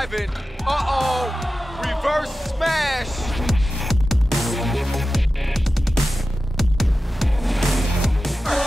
driving. Uh-oh. Reverse smash.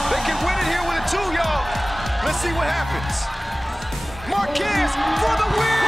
They can win it here with a two, y'all. Let's see what happens. Marquez for the win!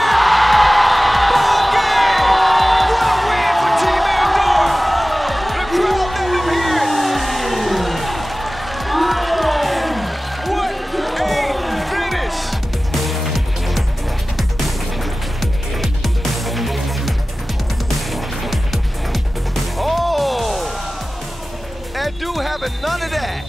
Having none of that.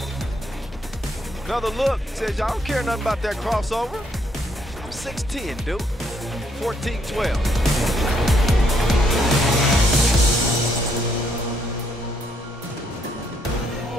Another look says, I don't care nothing about that crossover. I'm 6'10, dude. 14 12.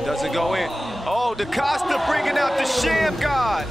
Doesn't go in. Oh, Decosta bringing out the Shammgod.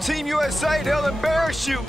Team USA, they'll embarrass you.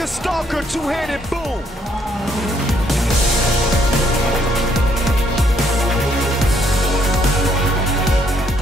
A stalker, two-handed boom.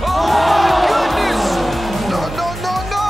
Oh my goodness! No, no, no, no!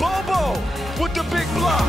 Bobo with the big block.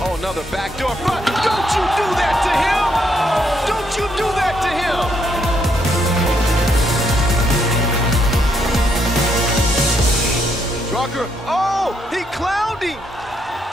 Oh, another backdoor front. Don't you do that to him! Druker, oh, he clowned him.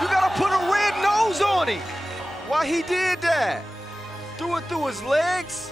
You gotta put a red nose on him. Why he did that? Threw it through his legs.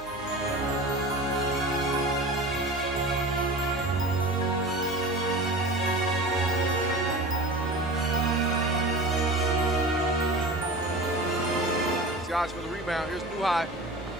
Josh for the rebound. Here's Nouhi.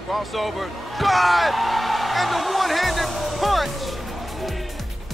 Crossover. Good! And the one-handed punch.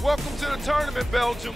Welcome to the tournament, Belgium.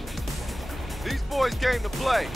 These boys came to play.